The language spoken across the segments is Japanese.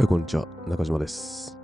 はい、こんにちは。中島です。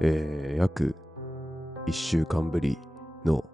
えー、約1週間ぶりの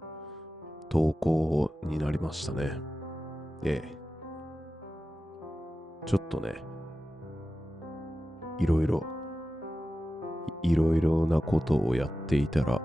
投稿になりましたね。ええちょっとね、いろいろ、いろいろなことをやっていたら、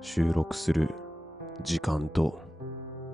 収録する時間と、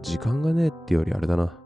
時間がねえってよりあれだな、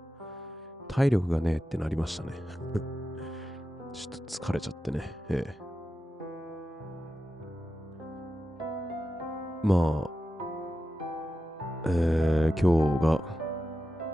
体力がねえってなりましたね。ちょっと疲れちゃってね。ええ。まあ、えー、今日が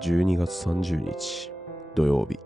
12月30日土曜日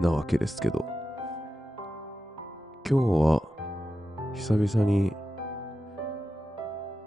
なわけですけど、今日は久々に、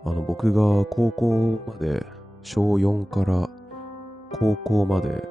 あの僕が高校まで、小4から高校まで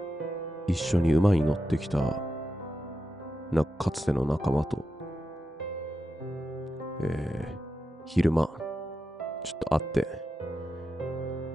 一緒に馬に乗ってきたなかつての仲間と、えー、昼間、ちょっと会って、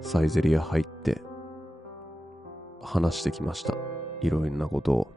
サイゼリア入って、話してきました。いろいろなことを。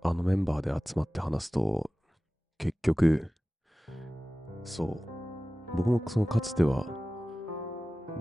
あのメンバーで集まって話すと、結局、そう、僕もそのかつては、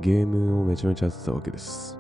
ゲームをめちゃめちゃやってたわけです。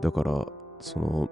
だから、その、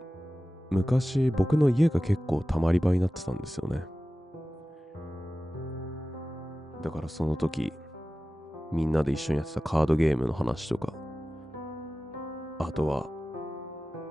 昔僕の家が結構たまり場になってたんですよね。だからその時みんなで一緒にやってたカードゲームの話とかあとは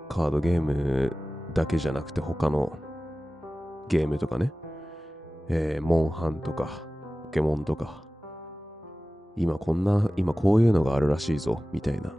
カードゲームだけじゃなくて他のゲームとかね。えー、モンハンとかポケモンとか。今こんな今こういうのがあるらしいぞみたいな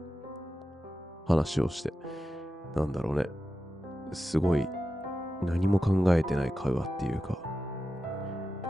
話をして。なんだろうね。すごい何も考えてない会話っていうか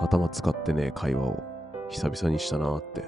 頭使ってね会話を久々にしたなって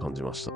感じました。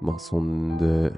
まあそんで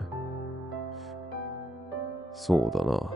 そうだな。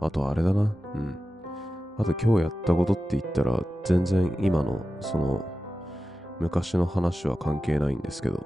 あとあれだな。うん。あと今日やったことって言ったら全然今のその昔の話は関係ないんですけど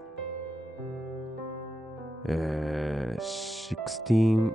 えー、16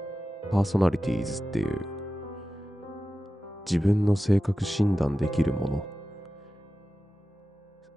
personalities っていう自分の性格診断できるもの。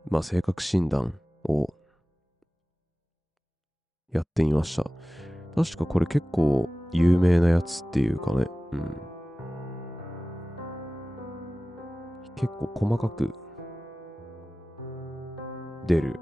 まあ性格診断をやってみました。確かこれ結構有名なやつっていうかね。うん。結構細かく出る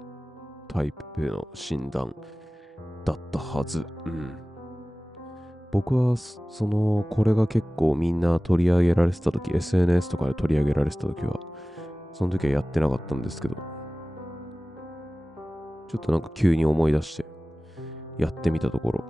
タイプの診断。だったはず。うん。僕は、その、これが結構みんな取り上げられてた時 SNS とかで取り上げられてた時は、その時はやってなかったんですけど、ちょっとなんか急に思い出して、やってみたところ、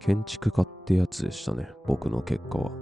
建築家ってやつでしたね、僕の結果は。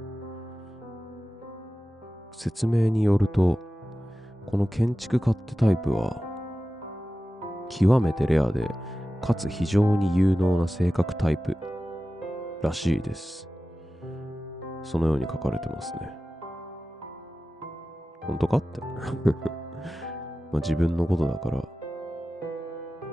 説明によると、この建築家ってタイプは、極めてレアで、かつ非常に有能な性格タイプらしいです。そのように書かれてますね。本当かって。ま自分のことだから、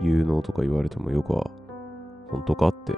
有能とか言われてもよくは、本当かって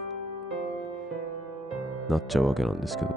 なっちゃうわけなんですけど。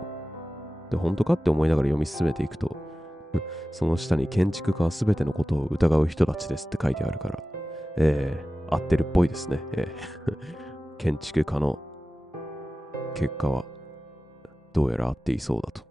で、本当かって思いながら読み進めていくと、その下に建築家は全てのことを疑う人たちですって書いてあるから、えー、合ってるっぽいですね。えー 建築家の結果はどうやら合っていそうだと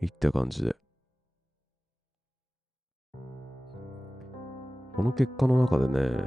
いった感じで。この結果の中でね、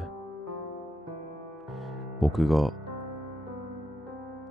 僕が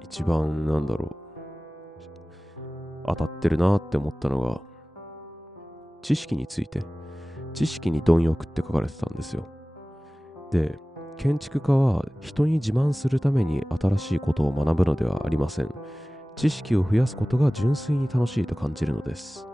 一番なんだろう、当たってるなって思ったのが、知識について、知識に貪欲って書かれてたんですよ。で、建築家は人に自慢するために新しいことを学ぶのではありません。知識を増やすことが純粋に楽しいと感じるのです。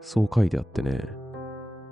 そう書いてあってね、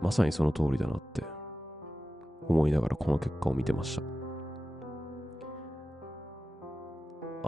まさにその通りだなって思いながらこの結果を見てました。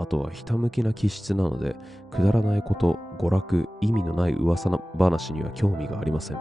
あとはひたむきな気質なので、くだらないこと、娯楽、意味のない噂話には興味がありません。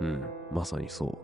うん、まさにそ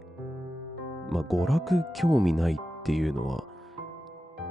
う。まあ、娯楽興味ないっていうのは、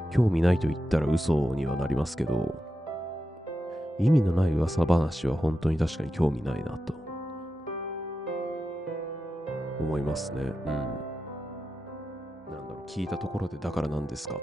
興味ないと言ったら嘘にはなりますけど、意味のない噂話は本当に確かに興味ないなと思いますね。うん。なんだろう、聞いたところでだから何ですかっ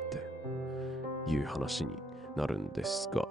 ていう話になるんですが、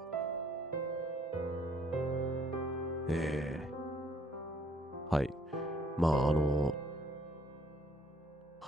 えー、はい。まあ、あの、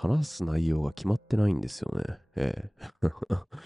話す内容が決まってないんですよね。ええ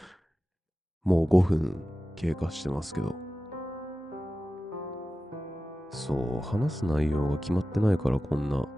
もう5分経過してますけど。そう、話す内容が決まってないからこんな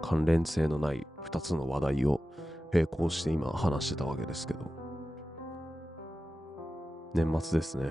関連性のない2つの話題を並行して今話してたわけですけど。年末ですね。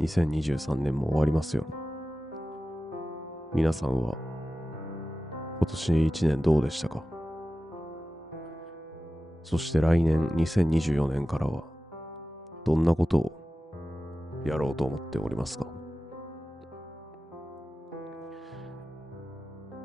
2023年も終わりますよ。皆さんは今年1年どうでしたか？そして来年2024年からはどんなことをやろうと思っておりますか？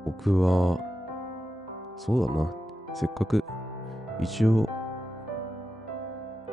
僕はそうだな。せっかく一応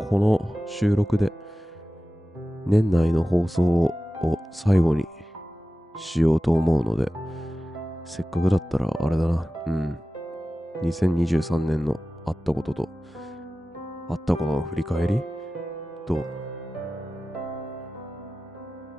この収録で年内の放送を最後にしようと思うのでせっかくだったら、あれだな。うん。2023年のあったことと、あったことの振り返り？と、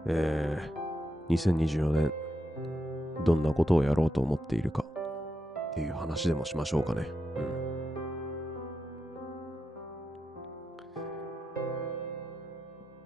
えー、2024年、どんなことをやろうと思っているか？っていう話でもしましょうかね。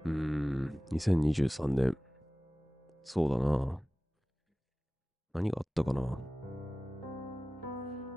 うん。うーん、2023年。そうだな。何があったかな？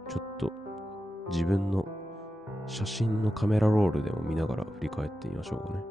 ちょっと自分の写真のカメラロールでも見ながら振り返ってみましょうかね。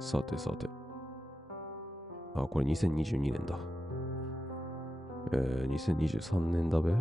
さてさて。あ、これ2022年だ。えー、2023年だべ？あ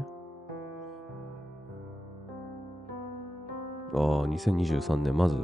あ、2023年、まず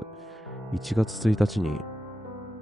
1月1日に、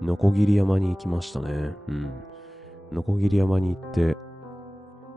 ノコギリ山に行きましたね。うん。ノコギリ山に行って、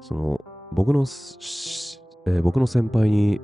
その、僕の、えー、僕の先輩に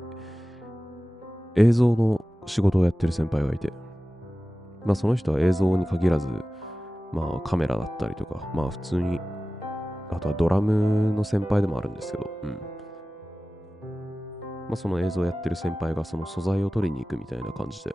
映像の仕事をやってる先輩がいて、まあその人は映像に限らず、まあカメラだったりとか、まあ普通に、あとはドラムの先輩でもあるんですけど、うん。まあその映像をやってる先輩がその素材を取りに行くみたいな感じで、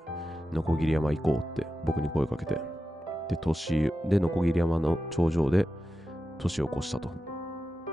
ノコギリ山行こうって僕に声かけて、で、年でノコギリ山の頂上で年を越したと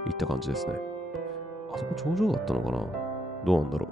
いった感じですね。あそこ頂上だったのかな？どうなんだろ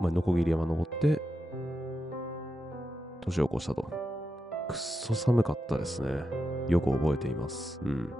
う。まあ、ノコギリ山登って、年を越したと。くっそ寒かったですね。よく覚えています。うん。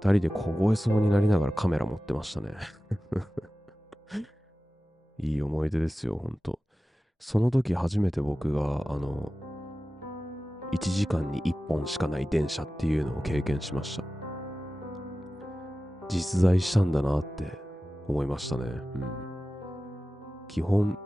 二人で凍えそうになりながらカメラ持ってましたね。いい思い出ですよ、ほんと。その時初めて僕が、あの、1時間に1本しかない電車っていうのを経験しました。実在したんだなって思いましたね。うん。基本、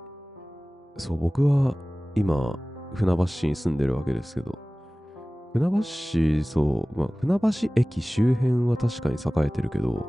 そう、僕は今、船橋市に住んでるわけですけど、船橋市、そう、まあ、船橋駅周辺は確かに栄えてるけど、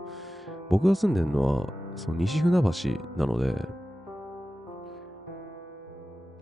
僕が住んでるのは、その西船橋なので、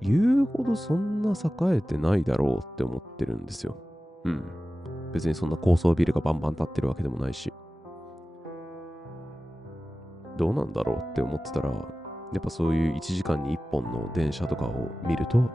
言うほどそんな栄えてないだろうって思ってるんですよ。うん。別にそんな高層ビルがバンバン建ってるわけでもないし。どうなんだろうって思ってたら、やっぱそういう1時間に1本の電車とかを見ると、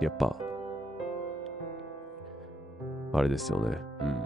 やっぱ、あれですよね。うん。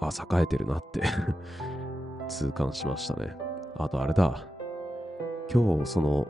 あ、栄えてるなって 痛感しましたね。あとあれだ。今日、その、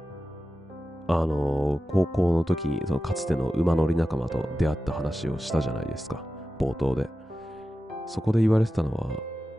あの高校の時そのかつての馬乗り仲間と出会った話をしたじゃないですか。冒頭で。そこで言われてたのは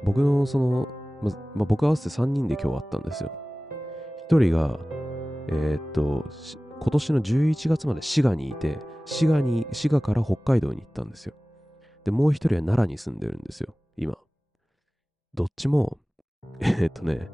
僕のその、まま僕合わせて3人で今日会ったんですよ。1人がえー、っと今年の11月まで滋賀にいて滋賀に滋賀から北海道に行ったんですよ。でもう1人は奈良に住んでるんですよ今。どっちもえー、っとね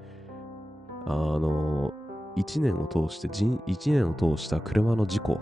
あの1年を通して1年を通した車の事故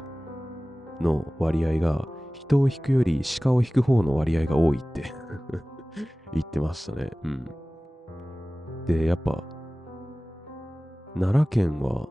の割合が人を引くより鹿を引く方の割合が多いって 言ってましたね。うん。で、やっぱ奈良県は、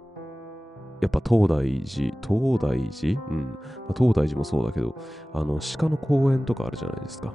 やっぱ東大寺、東大寺？うん。まあ、東大寺もそうだけど、あの、鹿の公園とかあるじゃないですか。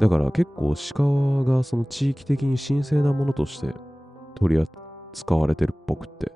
だから結構鹿がその地域的に神聖なものとして取り扱われてるっぽくって。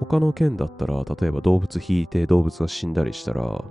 他の県だったら、例えば動物引いて動物が死んだりしたら、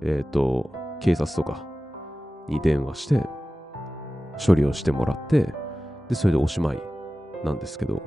えっ、ー、と、警察とかに電話して、処理をしてもらって、で、それでおしまいなんですけど、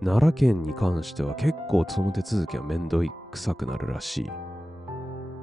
奈良県に関しては結構その手続きはめんどい臭くなるらしい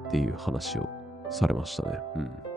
っていう話をされましたね。うん。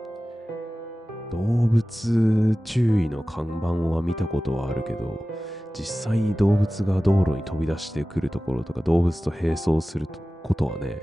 動物注意の看板は見たことはあるけど、実際に動物が道路に飛び出してくるところとか、動物と並走することはね、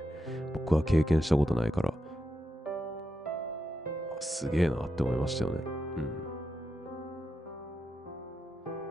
僕は経験したことないから、すげえなって思いましたよね。うん。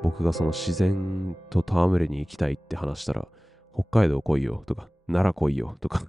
僕がその自然と戯れに行きたいって話したら、北海道来いよとか、奈良来いよとか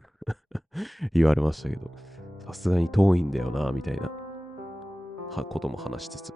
言われましたけど、さすがに遠いんだよな、みたいなことも話しつつ。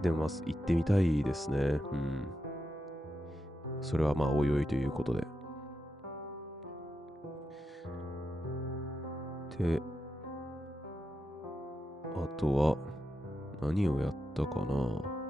でもまあ、行ってみたいですね。うん。それはまあ、おいおいということで。で、あとは、何をやったかな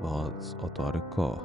まあ、あとあれか。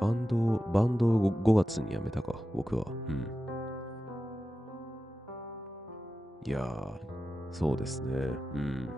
バンド、バンドを 5, 月に辞めたか、僕は。うん。いやー、そうですね。うん。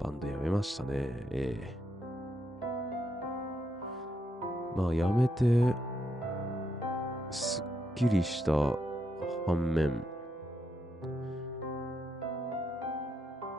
バンド辞めましたね。ええまあ、辞めて、すっきりした反面、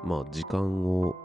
まあ、時間を、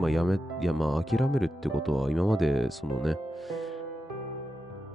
まあ、やめ、いや、まあ、諦めるってことは、今まで、そのね、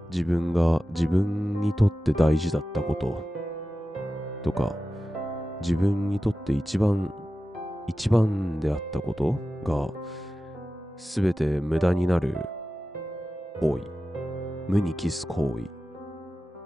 自分が、自分にとって大事だったこととか、自分にとって一番、一番であったことが、すべて無駄になる行為、無にキス行為。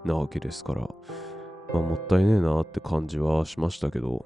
なわけですから、まあ、もったいねえなって感じはしましたけど、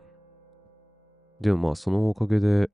でもまあそのおかげで、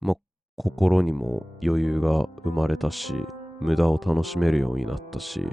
まあ心にも余裕が生まれたし、無駄を楽しめるようになったし、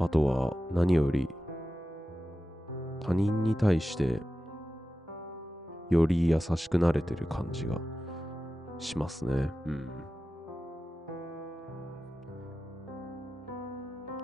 あとは何より他人に対してより優しくなれてる感じがしますね。うん。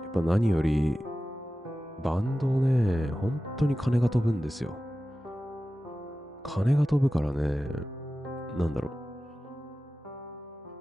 やっぱ何よりバンドね、本当に金が飛ぶんですよ。金が飛ぶからね、なんだろ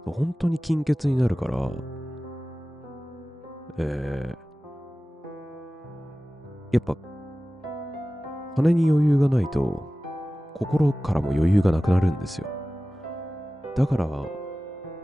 う。本当に金欠になるから、えー、やっぱ、金に余裕がないと、心からも余裕がなくなるんですよ。だから、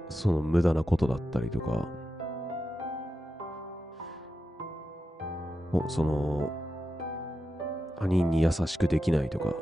その無駄なことだったりとか、その、他人に優しくできないとか、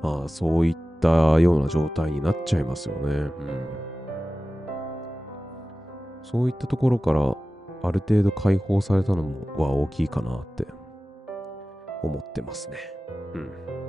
まあ、そういったような状態になっちゃいますよね。うん。そういったところから、ある程度解放されたのもは大きいかなって思ってますね。うん。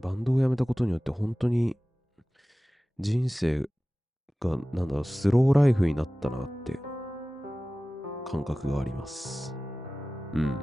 バンドをやめたことによって本当に人生が、なんだろう、スローライフになったなって感覚があります。うん。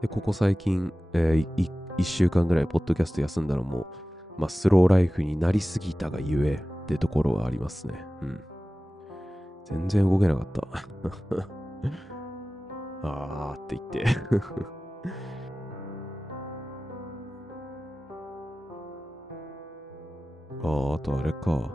で、ここ最近、えー、1週間ぐらいポッドキャスト休んだのも、まあ、スローライフになりすぎたがゆえってところはありますね。うん。全然動けなかった。あーって言って ああ、あとあれか。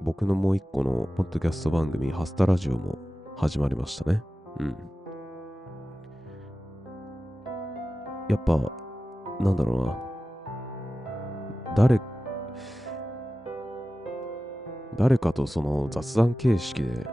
僕のもう一個のポッドキャスト番組、ハスタラジオも始まりましたね。うん。やっぱ、なんだろうな。誰か、誰かとその雑談形式で、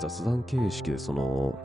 雑談形式でその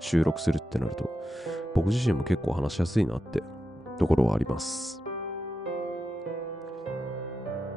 収録するってなると、僕自身も結構話しやすいなってところはあります。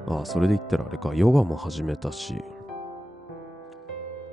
ああ、それで言ったらあれか、ヨガも始めたし、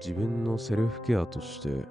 自分のセルフケアとして、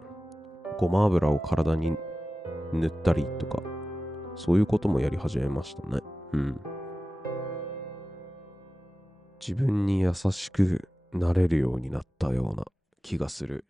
ごま油を体に塗ったりとか、そういうこともやり始めましたね。うん。自分に優しくなれるようになったような気がする。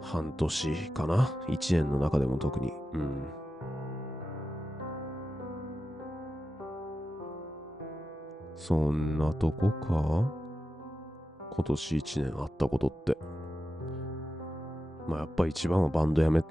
半年かな ?1 年の中でも特に。うん。そんなとこか？今年1年あったことって。まあやっぱ一番はバンドやめ、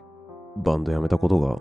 バンドやめたことが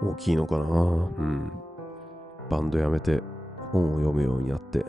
大きいのかなうん。バンドやめて本を読むようになって、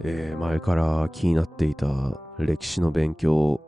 えー、前から気になっていた歴史の勉強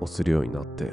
をするようになって、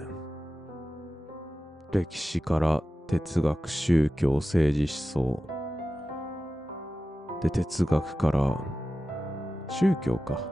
歴史から哲学、宗教、政治思想、で、哲学から宗教か。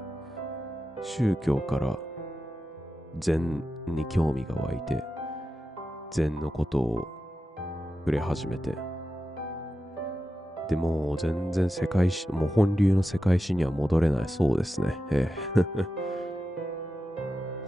宗教から禅に興味が湧いて、禅のことを触れ始めて、でも全然世界史、もう本流の世界史には戻れないそうですね。ええ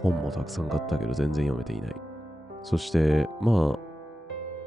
本もたくさん買ったけど全然読めていない。そして、まあ、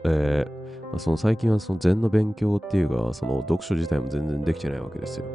えー、まあ、その最近はその禅の勉強っていうか、その読書自体も全然できてないわけですよ。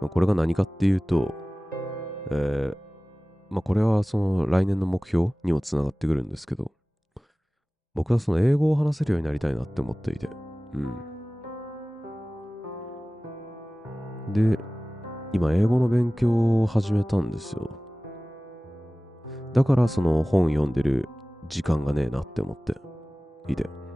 まあ、これが何かっていうと、えー、まあこれはその来年の目標にもつながってくるんですけど、僕はその英語を話せるようになりたいなって思っていて、うん。で、今英語の勉強を始めたんですよ。だからその本読んでる時間がねえなって思っていて。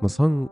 まあ、3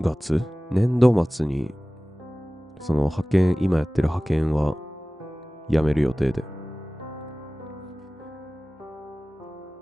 月、年度末に、その派遣、今やってる派遣は辞める予定で。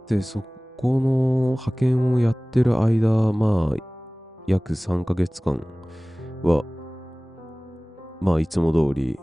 で、そっこの派遣をやってる間、まあ、約3ヶ月間は、まあ、いつも通り、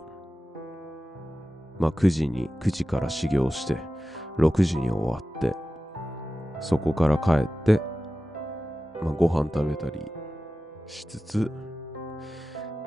まあ、9時に、9時から始業して、6時に終わって、そこから帰って、まあ、ご飯食べたりしつつ、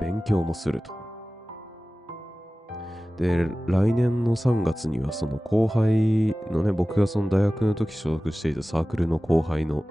勉強もすると。で、来年の3月にはその後輩のね、僕がその大学の時所属していたサークルの後輩の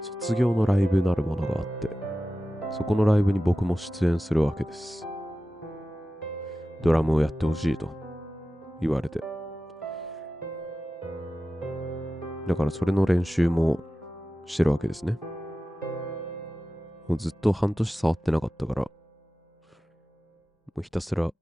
卒業のライブなるものがあって、そこのライブに僕も出演するわけです。ドラムをやってほしいと言われて。だからそれの練習もしてるわけですね。もうずっと半年触ってなかったから、もうひたすら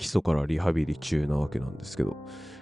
基礎からリハビリ中なわけなんですけど、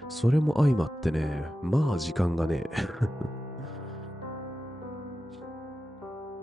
それも相まってね、まあ時間がね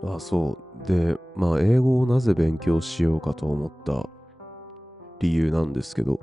あ、そう。で、まあ英語をなぜ勉強しようかと思った理由なんですけど、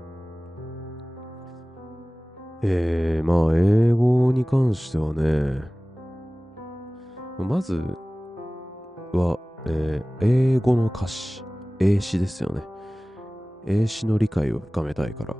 えー、まあ英語に関してはね、まずは、えー、英語の歌詞、英詞ですよね。英詞の理解を深めたいから。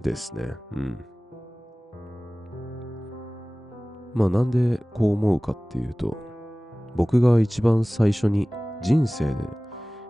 ですね。うん。まあなんでこう思うかっていうと、僕が一番最初に、人生で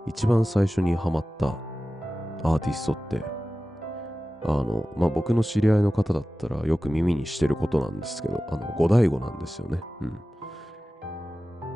一番最初にハマったアーティストって、あの、まあ僕の知り合いの方だったらよく耳にしてることなんですけど、あの、五大悟なんですよね。うん。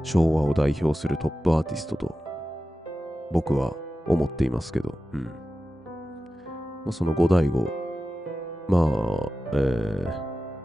昭和を代表するトップアーティストと、僕は思っていますけど、うん。まあ、その五大悟、まあ、え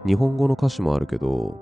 ー、日本語の歌詞もあるけど、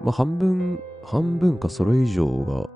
まあ、半分、半分かそれ以上が、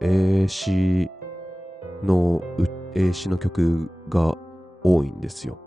英詞の、英詞の曲が多いんですよ。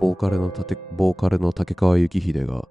ボーカルのボーカルの竹川幸秀が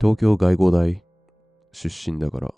東京外語大出身だから、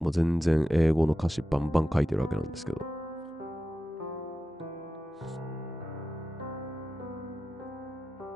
もう全然英語の歌詞バンバン書いてるわけなんですけど。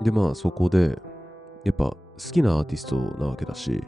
で、まあそこで、やっぱ好きなアーティストなわけだし、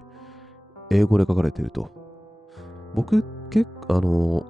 英語で書かれてると。僕、結構、あの、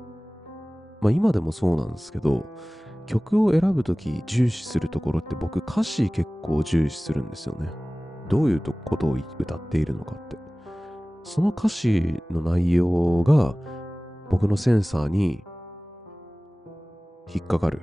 まあ今でもそうなんですけど、曲を選ぶとき重視するところって僕歌詞結構重視するんですよね。どういうことを歌っているのかって。その歌詞の内容が僕のセンサーに引っかかる。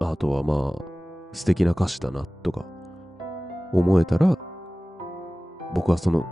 あとはまあ、素敵な歌詞だなとか思えたら、僕はその、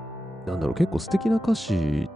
なんだろう、結構素敵な歌詞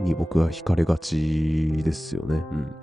に僕は惹かれがちですよね。うん。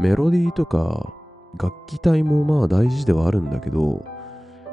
メロディーとか楽器体もまあ大事ではあるんだけど、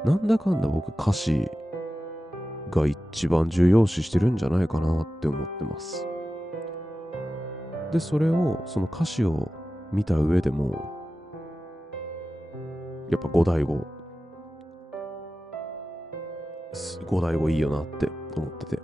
なんだかんだ僕歌詞が一番重要視してるんじゃないかなって思ってます。で、それを、その歌詞を見た上でも、やっぱ五代五、五代五いいよなって思ってて。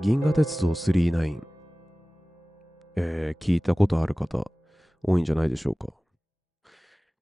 銀河鉄道39、えー、聞いたことある方多いんじゃないでしょうか。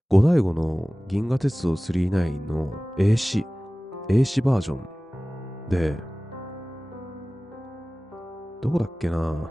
五代五の銀河鉄道39の A 詞、A 詞バージョンで、どこだっけな。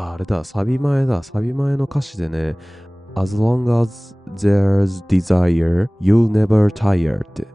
あ、あれだ、サビ前だ。サビ前の歌詞でね、As long as there's desire, you'll never tire って、っ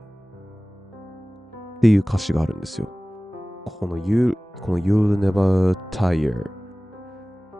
ていう歌詞があるんですよ。この You, この You'll never tire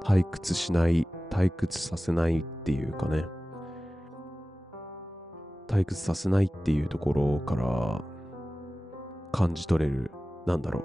退屈しない、退屈させないっていうかね、退屈させないっていうところから感じ取れる、なんだろう、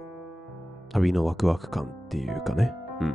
旅のワクワク感っていうかね、うん。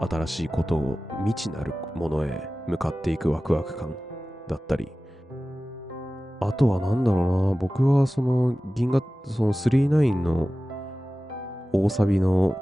新しいことを未知なるものへ向かっていくワクワク感だったり、あとは何だろうな、僕はその銀河、その39の大サビの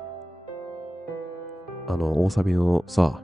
あの、大サビのさ、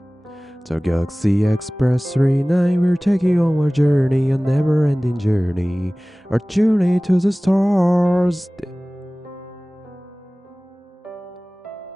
The Galaxy Express 39 We're taking on our journey A never ending journey Our journey to the stars って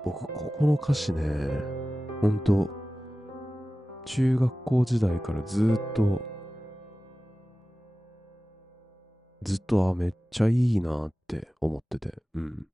僕ここの歌詞ねほんと中学校時代からずっとずっとあめっちゃいいなって思っててうん。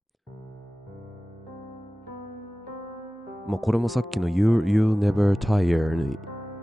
まあこれもさっきの you, you Never Tire に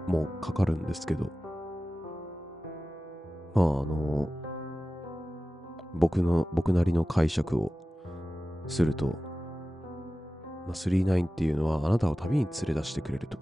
もかかるんですけど、まああの、僕の、僕なりの解釈をすると、まあ、39っていうのはあなたを旅に連れ出してくれると。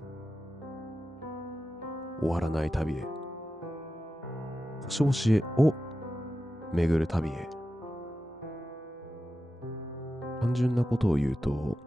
終わらない旅へ。星々へを巡る旅へ。単純なことを言うと、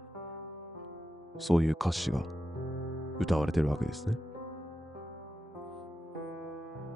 そういう歌詞が歌われてるわけですね。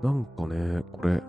なんかね、これ、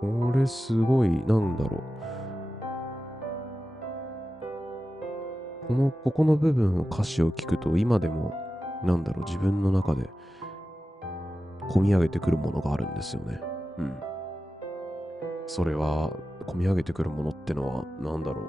これすごい、なんだろう。この、ここの部分の歌詞を聞くと、今でも、なんだろう、自分の中で、込み上げてくるものがあるんですよね。うん。それは、込み上げてくるものってのは、なんだろう。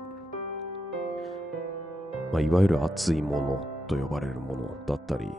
まあ、いわゆる熱いものと呼ばれるものだったり、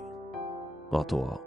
あとは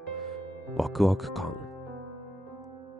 ワクワク感。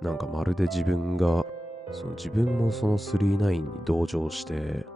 なんかまるで自分が、その自分もその39に同情して、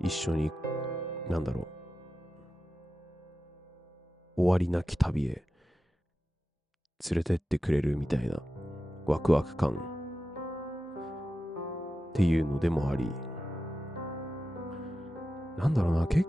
一緒に、なんだろう、終わりなき旅へ。連れてってくれるみたいな。ワクワク感。っていうのでもあり、なんだろうな、結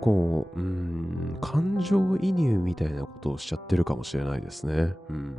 構、うん、感情移入みたいなことをしちゃってるかもしれないですね。うん。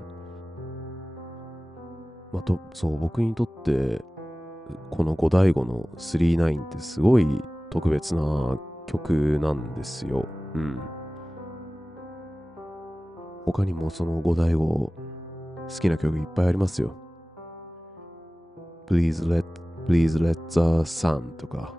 まあ、と、そう、僕にとって、この五醍醐の39ってすごい特別な曲なんですよ。うん。他にもその五醍醐好きな曲いっぱいありますよ。Please let, please let the sun とか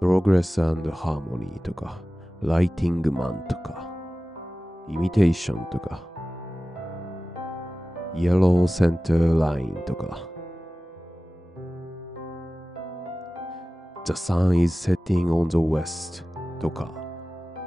Progress and Harmony とか、Lighting Man とか、Imitation とか、Yellow Center Line とか、The Sun is Setting on the West とか、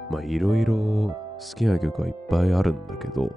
まあいろいろ好きな曲はいっぱいあるんだけど、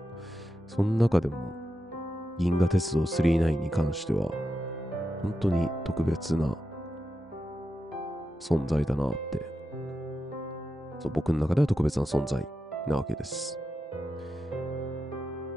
その中でも銀河鉄道39に関しては本当に特別な存在だなって。そう僕の中では特別な存在なわけです。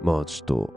まあちょっと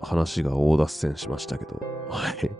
話が大脱線しましたけど、はい。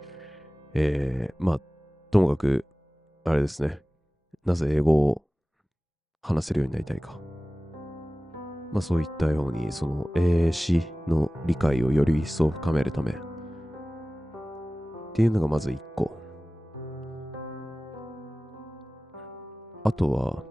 えー、まあ、ともかく、あれですね。なぜ英語を話せるようになりたいか。まあそういったように、その英詞の理解をより一層深めるためっていうのがまず一個。あとは、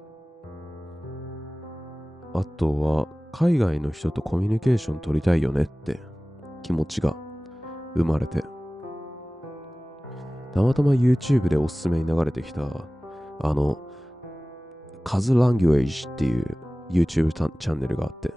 あとは、海外の人とコミュニケーション取りたいよねって気持ちが生まれて、たまたま YouTube でおすすめに流れてきた、あの、カズ・ランギュエージっていう YouTube チャンネルがあって、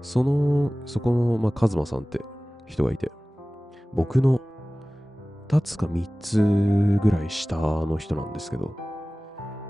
その、そこの、まあ、カズマさんって人がいて、僕の2つか3つぐらい下の人なんですけど、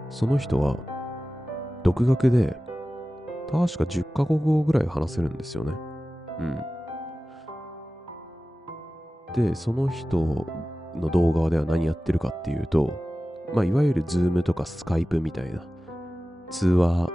その人は、独学で、確か10カ国語ぐらい話せるんですよね。うん。で、その人の動画では何やってるかっていうと、まあ、いわゆる Zoom とか Skype みたいな通話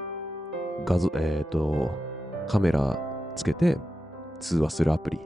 画像、えっ、ー、と、カメラつけて通話するアプリ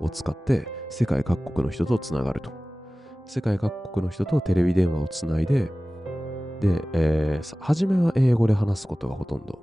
を使って世界各国の人とつながると。世界各国の人とテレビ電話をつないで、で、えー、初めは英語で話すことがほとんど。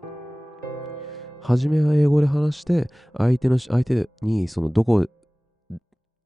初めは英語で話して、相手の、相手に、その、どこ、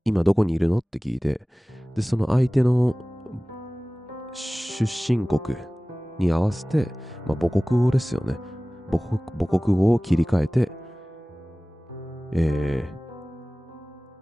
今どこにいるのって聞いて、で、その相手の出身国に合わせて、まあ、母国語ですよね。母国母国語を切り替えて、え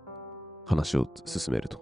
ー、話を進めると。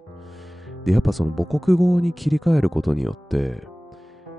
で、やっぱその母国語に切り替えることによって、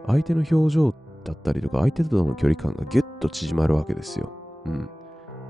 相手の表情だったりとか、相手との距離感がギュッと縮まるわけですよ。うん。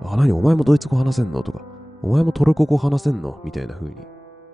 あ、何？お前もドイツ語話せんの？とか、お前もトルコ語話せんの？みたいな風に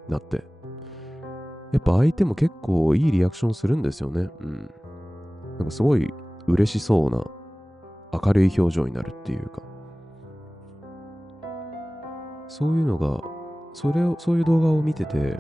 なって。やっぱ相手も結構いいリアクションするんですよね。うん。なんかすごい嬉しそうな明るい表情になるっていうか。そういうのが、それを、そういう動画を見てて、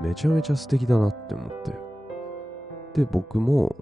めちゃめちゃ素敵だなって思って。で、僕も、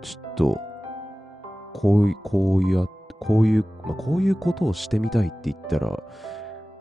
ちょっと、こういう、こういう、こういう、まあ、こういうことをしてみたいって言ったら、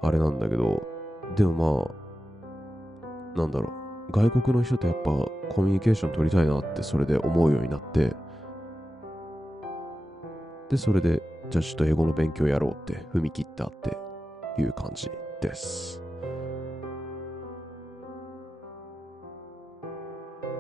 あれなんだけど、でもまあ、なんだろう、外国の人とやっぱコミュニケーション取りたいなってそれで思うようになって、で、それで、じゃあちょっと英語の勉強やろうって踏み切ったっていう感じです。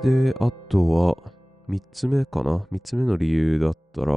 で、あとは、3つ目かな ?3 つ目の理由だったら、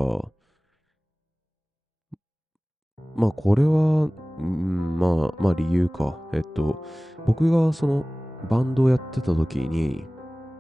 まあこれは、うん、まあ、まあ理由か。えっと、僕がそのバンドをやってた時に、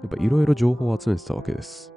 やっぱいろいろ情報を集めてたわけです。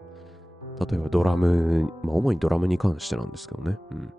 例えばドラム、まあ主にドラムに関してなんですけどね。うん。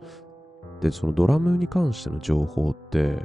で、そのドラムに関しての情報って、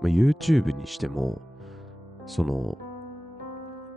まあ、YouTube にしても、その、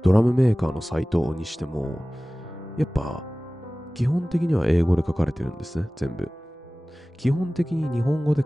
ドラムメーカーのサイトにしても、やっぱ、基本的には英語で書かれてるんですね、全部。基本的に日本語で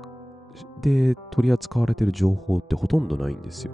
で取り扱われてる情報ってほとんどないんですよ。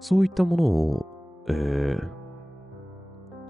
そういったものを、えー、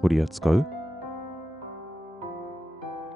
取り扱う？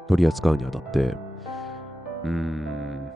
取り扱うにあたって、うーん、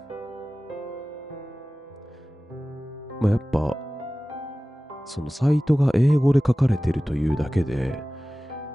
まあ、やっぱ、そのサイトが英語で書かれてるというだけで、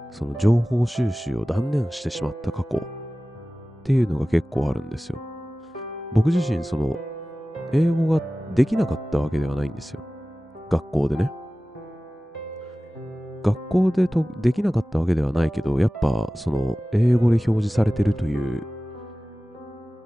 その情報収集を断念してしまった過去っていうのが結構あるんですよ。僕自身、その、英語ができなかったわけではないんですよ。学校でね。学校でとできなかったわけではないけど、やっぱその英語で表示されてるという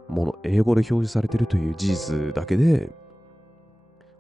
もの、英語で表示されてるという事実だけで、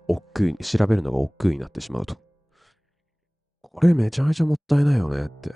億劫に調べるのが億劫になってしまうと。これめちゃめちゃもったいないよねって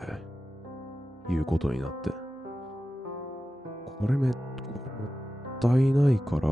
いうことになって。これめ、もったいないから、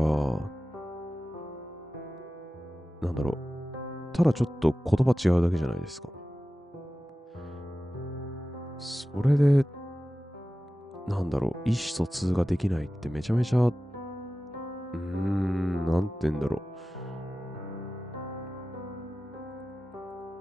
なんだろう。ただちょっと言葉違うだけじゃないですか。それで、なんだろう、意思疎通ができないってめちゃめちゃ、うーん、なんて言うんだろ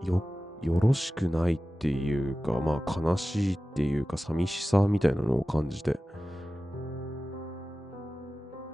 う。よ、よろしくないっていうか、まあ悲しいっていうか寂しさみたいなのを感じて。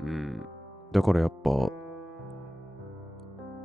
うん。だからやっぱ、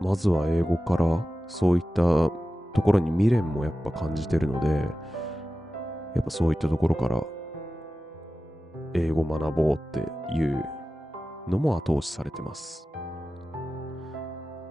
まずは英語からそういったところに未練もやっぱ感じてるので、やっぱそういったところから英語学ぼうっていうのも後押しされてます。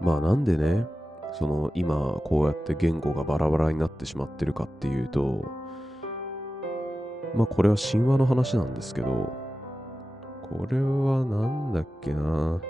まあなんでね、その今こうやって言語がバラバラになってしまってるかっていうと、まあこれは神話の話なんですけど、これはなんだっけな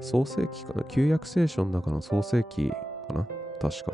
創世記かな？旧約聖書の中の創世記かな？確か。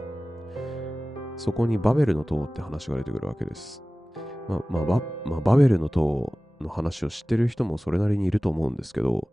そこにバベルの塔って話が出てくるわけです。まあ、まあ、バまあ、バベルの塔の話を知ってる人もそれなりにいると思うんですけど、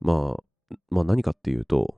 まあ、まあ何かっていうと、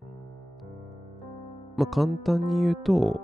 まあ簡単に言うと、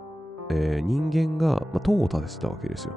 えー、人間が、まあ、塔を建ててたわけですよ。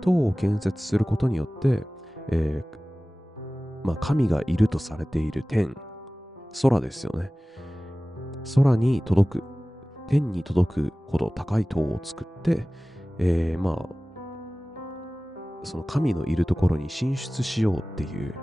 塔を建設することによって、えー、まあ神がいるとされている天、空ですよね。空に届く、天に届くほど高い塔を作って、えー、まあ、その神のいるところに進出しようっていう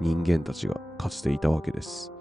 人間たちがかつていたわけです。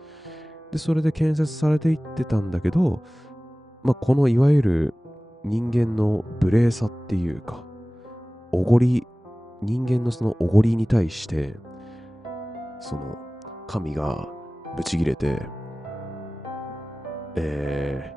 で、それで建設されていってたんだけど、まあ、このいわゆる人間の無礼さっていうか、おごり、人間のそのおごりに対して、その神がブチギレて、え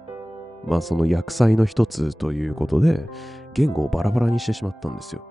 ー、まあその薬剤の一つということで、言語をバラバラにしてしまったんですよ。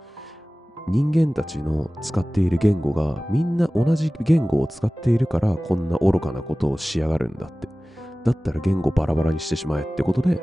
人間たちの使っている言語がみんな同じ言語を使っているからこんな愚かなことをしやがるんだって。だったら言語バラバラにしてしまえってことで、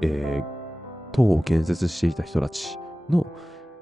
えー、塔を建設していた人たちの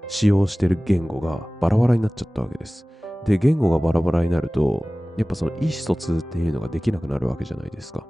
使用してる言語がバラバラになっちゃったわけです。で、言語がバラバラになると、やっぱその意思疎通っていうのができなくなるわけじゃないですか。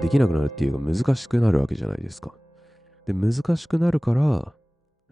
できなくなるっていうか難しくなるわけじゃないですか。で、難しくなるから、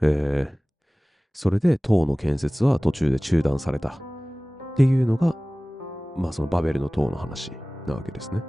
えー、それで塔の建設は途中で中断されたっていうのが、まあそのバベルの塔の話なわけですね。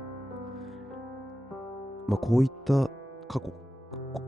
まあこういった過去、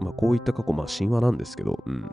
まあこういった過去、まあ神話なんですけど、うん。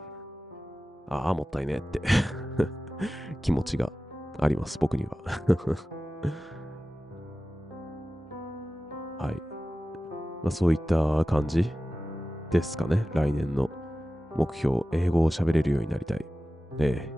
ああ、もったいねって 気持ちがあります、僕には はい。まあそういった感じですかね、来年の目標、英語を喋れるようになりたい。ええ。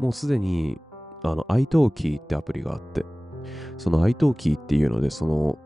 もうすでに、あの、iTalki ってアプリがあって、その iTalki っていうので、その、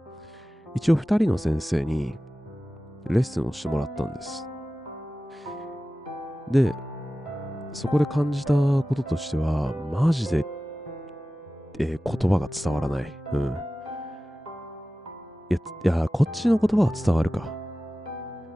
一応二人の先生にレッスンをしてもらったんです。で、そこで感じたこととしては、マジで、えー、言葉が伝わらない。うん。いや、いや、こっちの言葉は伝わるか。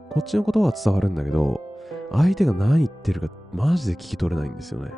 こっちの言葉は伝わるんだけど、相手が何言ってるかマジで聞き取れないんですよね。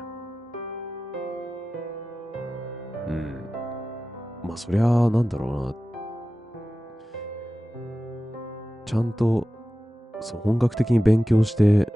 うん。まあそりゃなんだろうな。ちゃんとそう本格的に勉強して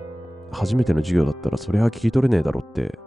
初めての授業だったらそりゃ聞き取れねえだろって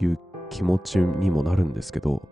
いう気持ちにもなるんですけど、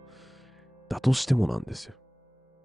だとしてもなんですよ。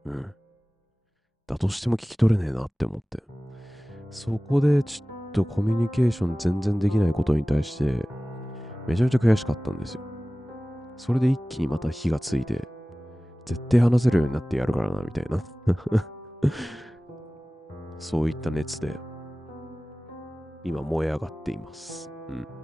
うん。だとしても聞き取れねえなって思って。そこでちょっとコミュニケーション全然できないことに対して、めちゃめちゃ悔しかったんですよ。それで一気にまた火がついて、絶対話せるようになってやるからな、みたいな そういった熱で、今燃え上がっています。うん。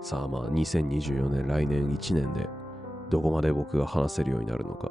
さあまあ、2024年、来年1年で、どこまで僕が話せるようになるのか、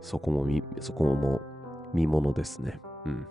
そこもみ、そこも見ものですね。うん。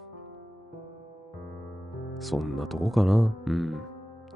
そんなとこかな。うん。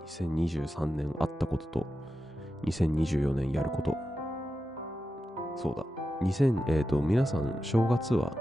2023年あったことと、2024年やること。そうだ。2000、えっ、ー、と、皆さん、正月は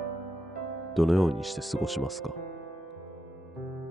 どのようにして過ごしますか？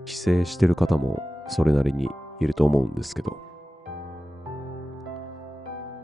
帰省してる方もそれなりにいると思うんですけど。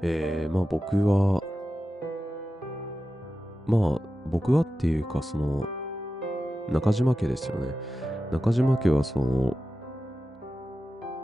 えー、まあ僕は、まあ僕はっていうか、その、中島家ですよね。中島家はその、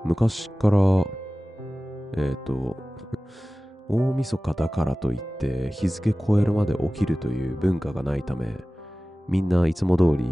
昔から、えっ、ー、と、大晦日だからといって日付超えるまで起きるという文化がないため、みんないつも通り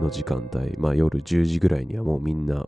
の時間帯、まあ夜10時ぐらいにはもうみんな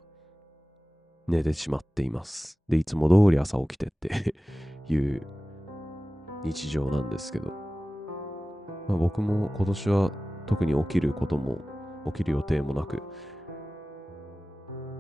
寝てしまっています。で、いつも通り朝起きてって いう日常なんですけど、まあ、僕も今年は特に起きることも起きる予定もなく、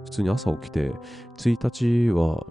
普通に朝起きて、1日は、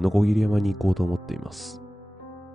のこぎり山に行こうと思っています。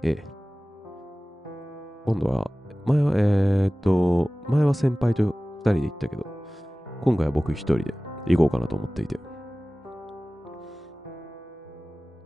ええ。今度は、前は、えー、っと、前は先輩と2人で行ったけど、今回は僕1人で行こうかなと思っていて。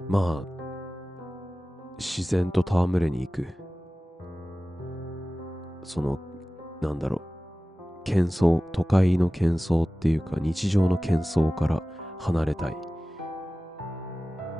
まあ、自然と戯れに行く。その、なんだろう。喧騒、都会の喧騒っていうか日常の喧騒から離れたい。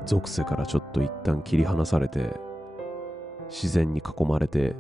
属性からちょっと一旦切り離されて、自然に囲まれて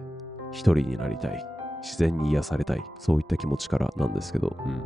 一人になりたい。自然に癒されたい。そういった気持ちからなんですけど、うん。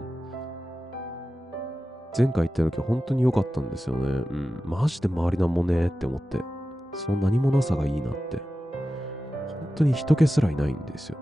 前回行った時は本当に良かったんですよね。うん。マジで周りなんもねーって思って。その何もなさがいいなって。本当に人気すらいないんですよ。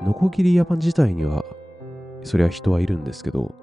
ノコギリ山自体には、そりゃ人はいるんですけど、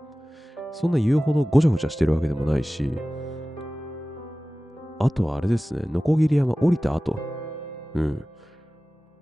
そんな言うほどごちゃごちゃしてるわけでもないし、あとはあれですね、ノコギリ山降りた後、うん。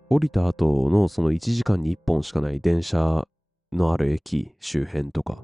降りた後のその1時間に1本しかない電車のある駅周辺とか、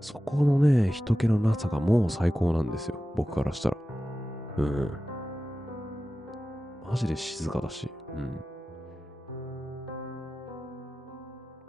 そこのね、人気のなさがもう最高なんですよ。僕からしたら。うん。マジで静かだし。うん。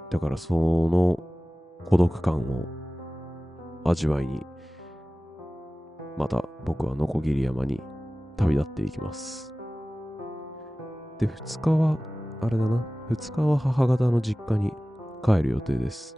だからその孤独感を味わいに、また僕はノコギリ山に旅立っていきます。で、2日は、あれだな、2日は母方の実家に帰る予定です。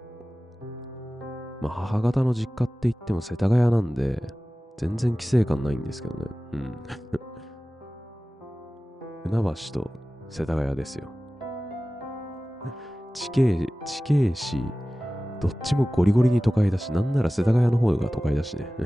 まあ、母方の実家って言っても世田谷なんで、全然規制感ないんですけどね。うん。船橋と世田谷ですよ。地形、地形市、どっちもゴリゴリに都会だし、なんなら世田谷の方が都会だしね。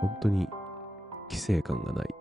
本当に規制感がない。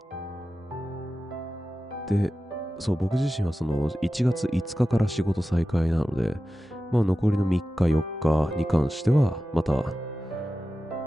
で、そう、僕自身はその1月5日から仕事再開なので、まあ残りの3日、4日に関しては、また、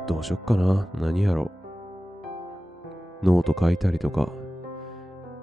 どうしよっかな、何やろう。ノート書いたりとか、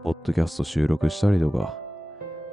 ポッドキャスト収録したりとか、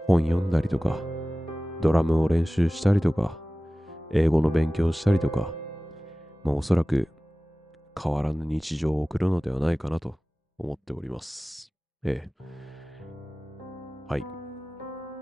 本読んだりとか、ドラムを練習したりとか、英語の勉強したりとか、まあおそらく変わらぬ日常を送るのではないかなと思っております。ええ。はい。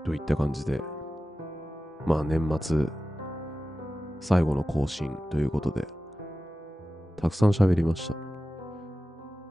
といった感じで、まあ年末最後の更新ということで、たくさん喋りました。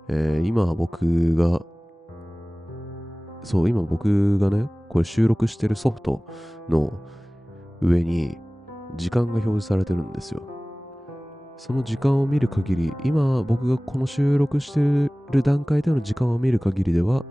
えー、今僕が、そう、今僕がね、これ収録してるソフトの上に時間が表示されてるんですよ。その時間を見る限り、今僕がこの収録してる段階での時間を見る限りでは、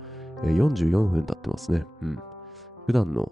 え44分経ってますね。うん。普段の、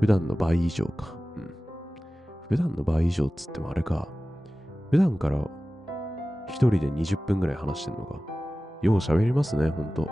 普段の倍以上か。うん。普段の倍以上っつってもあれか。普段から一人で20分ぐらい話してんのか。よう喋りますね、ほんと。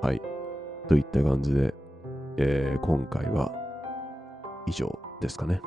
はい。といった感じで、えー、今回は以上ですかね。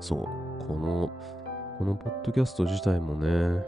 そう。この、このポッドキャスト自体もね、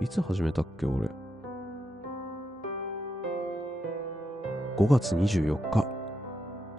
いつ始めたっけ、俺。5月24日。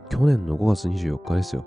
去年の5月24日ですよ。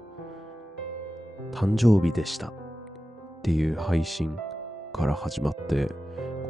誕生日でした。っていう配信から始まって、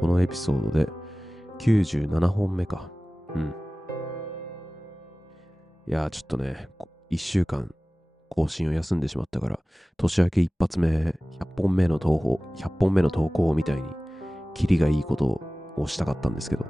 このエピソードで97本目か。うん。いやちょっとね、1週間更新を休んでしまったから、年明け一発目、100本目の投稿、100本目の投稿みたいに、キリがいいことをしたかったんですけど、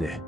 ね。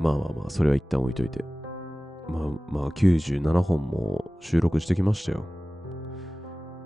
まあまあまあ、それは一旦置いといて。まあまあ、97本も収録してきましたよ。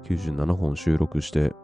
97本収録して、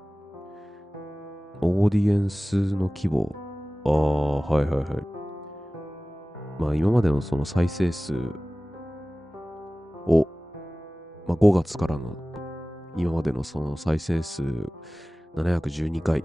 オーディエンスの規模、ああ、はいはいはい。まあ今までのその再生数を、まあ5月からの今までのその再生数712回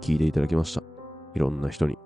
聞いていただきました。いろんな人に。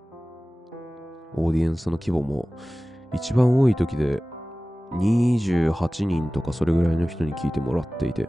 オーディエンスの規模も一番多い時で28人とかそれぐらいの人に聞いてもらっていて、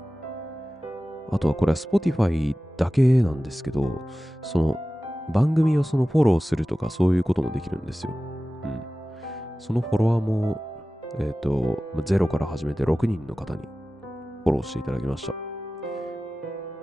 あとはこれは Spotify だけなんですけど、その番組をそのフォローするとかそういうこともできるんですよ。うん。そのフォロワーも、えっ、ー、と、0から始めて6人の方にフォローしていただきました。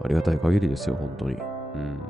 ありがたい限りですよ、本当に。うん。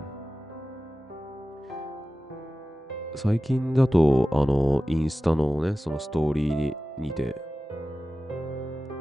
最近だと、あの、インスタのね、そのストーリーにて、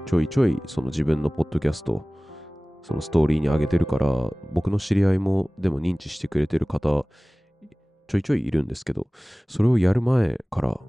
ちょいちょい、その自分のポッドキャスト、そのストーリーに上げてるから、僕の知り合いもでも認知してくれてる方、ちょいちょいいるんですけど、それをやる前から、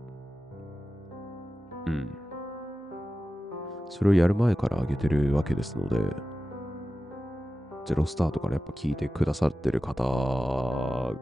うん。それをやる前から上げてるわけですので、ゼロスタートからやっぱ聞いてくださってる方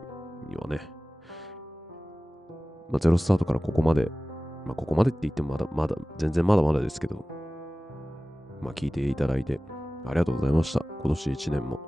にはね、まあ、ゼロスタートからここまで、まあ、ここまでって言ってもまだまだ、全然まだまだですけど、まあ、聞いていただいて、ありがとうございました。今年1年も。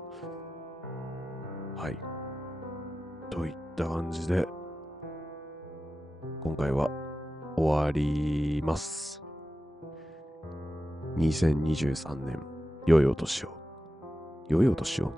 はい。といった感じで、今回は終わります。2023年、良いお年を。良いお年を。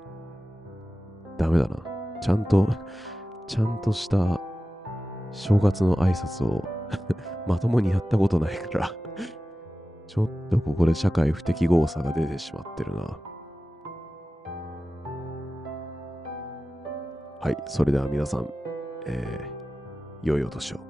ダメだな。ちゃんと、ちゃんとした正月の挨拶を まともにやったことないからちょっとここで社会不適合さが出てしまってるな。はい、それでは皆さん、えー、良いお年を。